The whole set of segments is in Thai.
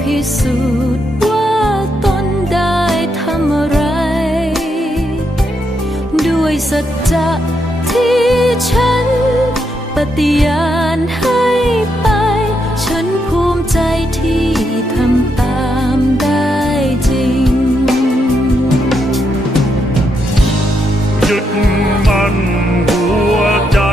พิสูจน์ว่าตนได้ทำอะไร ด้วยสัจจะที่ฉันปฏิญาณให้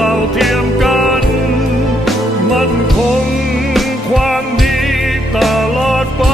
เท่าเทียมกัน มันคงความดีตลอดไป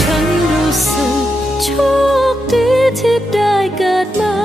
ฉันรู้สึกโชคดีที่ได้เกิดมา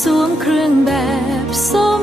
สวมเครื่องแบบสม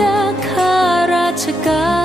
ยาคาราชกา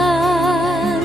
ร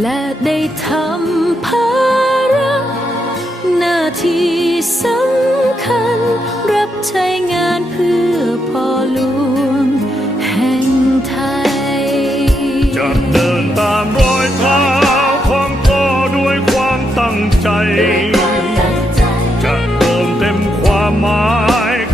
และได้ทำภา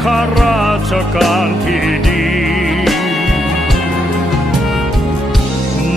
ข้าราชการที่ดี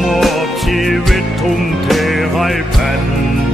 มอบชีวิตทุ่มเทให้แผ่น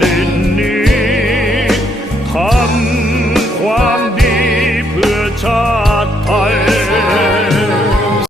ดินนี้ทำความดีเพื่อชาติ